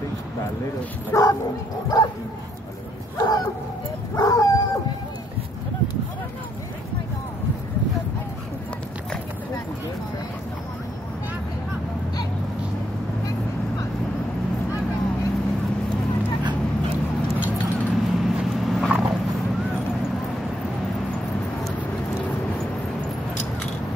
think that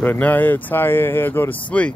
But now he'll tie in, he'll go to sleep.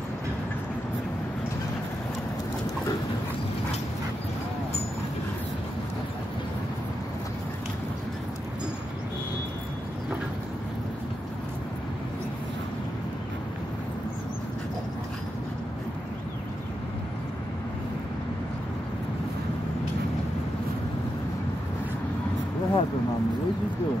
razonamento de Deus.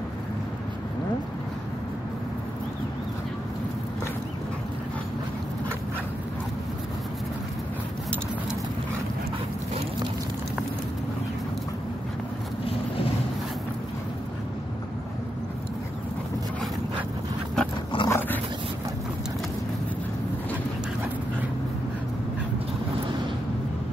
Né?